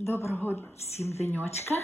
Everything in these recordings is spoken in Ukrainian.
Доброго всім денечка.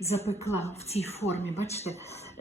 Запекла в цій формі, бачите,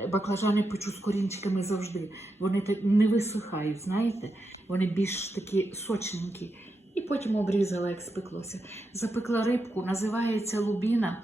баклажани печу з корінчиками завжди. Вони не висихають, знаєте? Вони більш такі сочненькі. І потім обрізала, як спеклося. Запекла рибку, називається лубіна.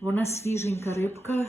Вона свіженька рибка,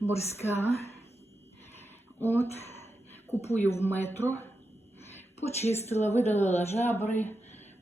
морська. От, купую в метро, почистила, видалила жабри,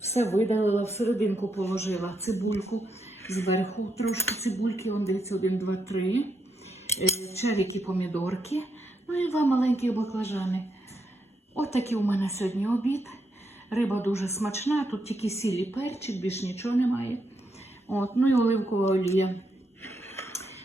все видалила, всерединку положила цибульку, зверху трошки цибульки, он дивіться, один, два, три, е, черіки, помідорки, ну і два маленькі баклажани. От такий у мене сьогодні обід. Риба дуже смачна, тут тільки сіль і перчик, більш нічого немає. От, ну і оливкова олія.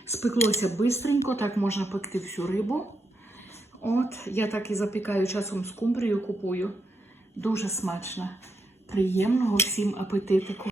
Спеклося бистренько, так можна пекти всю рибу. От, я так і запікаю часом скумбрію купую. Дуже смачно. Приємного всім апетитику.